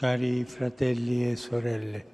Cari fratelli e sorelle,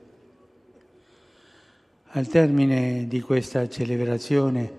al termine di questa celebrazione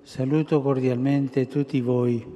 saluto cordialmente tutti voi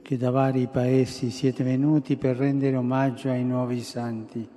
che da vari paesi siete venuti per rendere omaggio ai nuovi santi.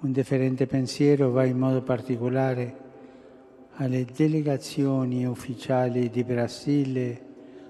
Un deferente pensiero va in modo particolare alle delegazioni ufficiali di Brasile,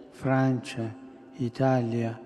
Francia, Italia,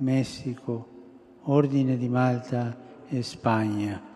Messico, Ordine di Malta e Spagna.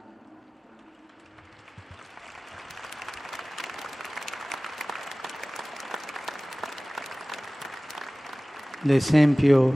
L'esempio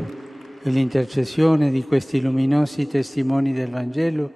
e l'intercessione di questi luminosi testimoni del Vangelo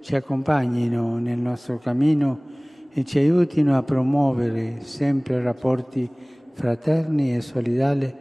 ci accompagnino nel nostro cammino e ci aiutino a promuovere sempre rapporti fraterni e solidali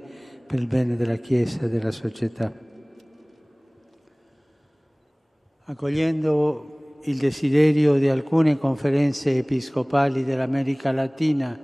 per il bene della Chiesa e della società. Accogliendo il desiderio di alcune conferenze episcopali dell'America Latina,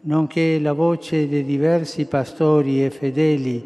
nonché la voce dei diversi pastori e fedeli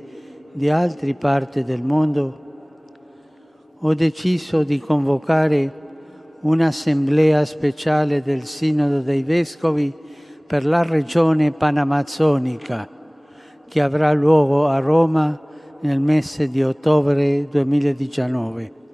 di altre parti del mondo, ho deciso di convocare un'assemblea speciale del Sinodo dei Vescovi per la regione panamazzonica che avrà luogo a Roma nel mese di ottobre 2019.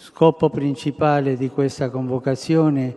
Scopo principale di questa convocazione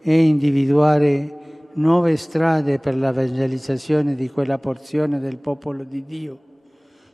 è individuare nuove strade per l'evangelizzazione di quella porzione del popolo di Dio,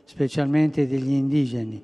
specialmente degli indigeni,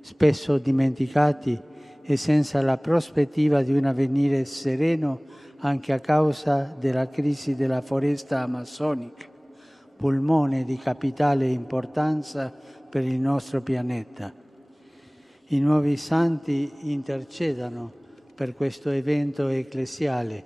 spesso dimenticati e senza la prospettiva di un avvenire sereno anche a causa della crisi della foresta amazzonica, polmone di capitale importanza per il nostro pianeta. I nuovi santi intercedano per questo evento ecclesiale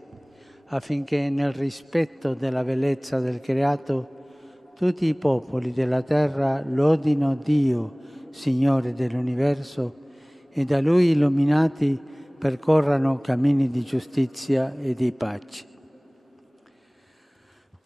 affinché nel rispetto della bellezza del creato tutti i popoli della terra lodino Dio, Signore dell'universo, e da Lui illuminati percorrano cammini di giustizia e di pace.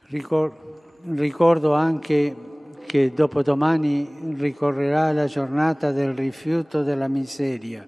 Ricordo anche che dopodomani ricorrerà la giornata del rifiuto della miseria.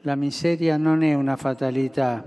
La miseria non è una fatalità,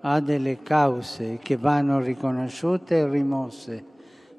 ha delle cause che vanno riconosciute e rimosse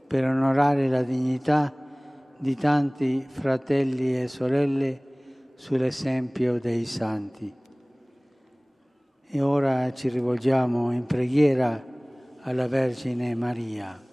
per onorare la dignità di tanti fratelli e sorelle sull'esempio dei santi. E ora ci rivolgiamo in preghiera alla Vergine Maria.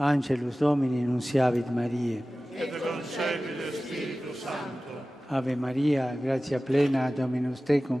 Angelus Domini nunciavit Maria. Et concepit Spiritu Santo. Ave Maria, grazia plena, Dominus tecum,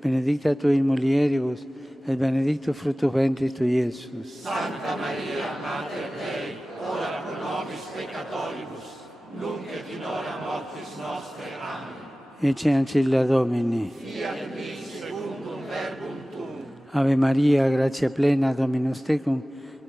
benedicta tu in mulieribus, et benedictus fructus ventris tu, Iesus. Santa Maria, Mater Dei, ora pro nobis peccatoribus, nunc et in hora mortis nostre. Amen. Ecce ancilla Domini. Fiat mi secundum verbum tuum. Ave Maria, grazia plena, Dominus tecum,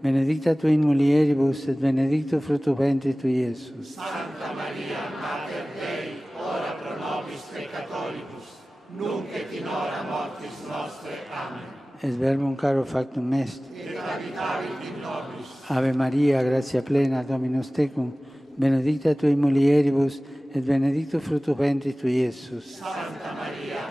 benedicta tu in mulieribus, et benedictus fructus ventris tu, Iesus. Santa Maria, Mater Dei, ora pro nobis peccatoribus, nunc et in hora mortis nostre. Amen. Es verbum caro factum est. Et habitavit in nobis. Ave Maria, grazia plena, Dominus tecum, benedicta tu in mulieribus, et benedictus fructus ventris tu, Iesus. Santa Maria,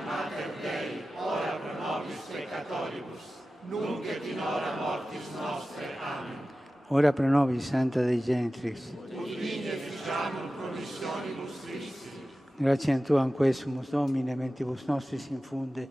Mater Dei, ora pro nobis peccatoribus, nunc et in hora mortis nostre. Amen. Ora pro nobis, Santa Dei Genitrix. Ut digne ficiamur promissionibus Christi. Grazie a tu, anquesumus Domine, mentibus nostris infunde,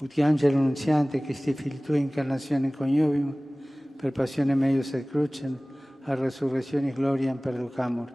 ut angelo nunziante, che sti fili tui incarnazione coniovium, per passione meius et crucem, a resurrezione gloriam perducamur,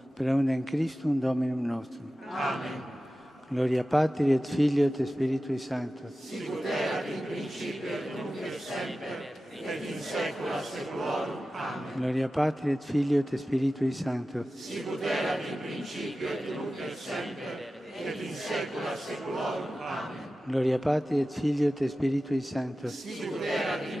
per in Christum Dominum nostrum. Amen. Gloria Patri et Filio et Spiritui Sancto. Sicut erat in principio et nunc et semper, et in saecula saeculorum. Amen. Gloria Patri et Filio et Spiritui Sancto. Sicut erat in principio et nunc et semper, et in saecula saeculorum. Amen. Gloria Patri et Filio et Spiritui Sancto. Sicut erat in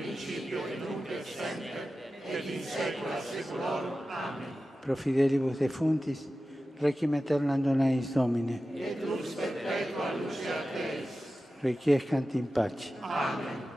principio et nunc et semper, et in saecula saeculorum. Amen. Pro fidelibus defuntis, requiem aeternam dona eis Domine. Et lux perpetua lucia Teis. Requiescant in pace. Amen.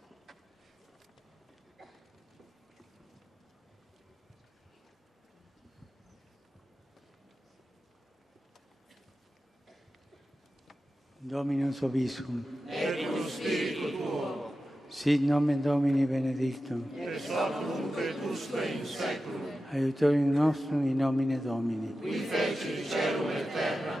Dominus Obiscum. Et cum spiritu tuo, Sit nomen Domini benedictum. ex hoc nunc et usque in seculum, Aiutorium nostrum in nomine Domini. qui feci celum et terra,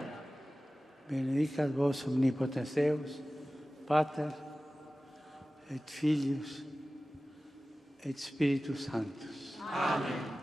Benedicat vos omnipotens Deus, Pater et Filius et Spiritus Sanctus. Amen.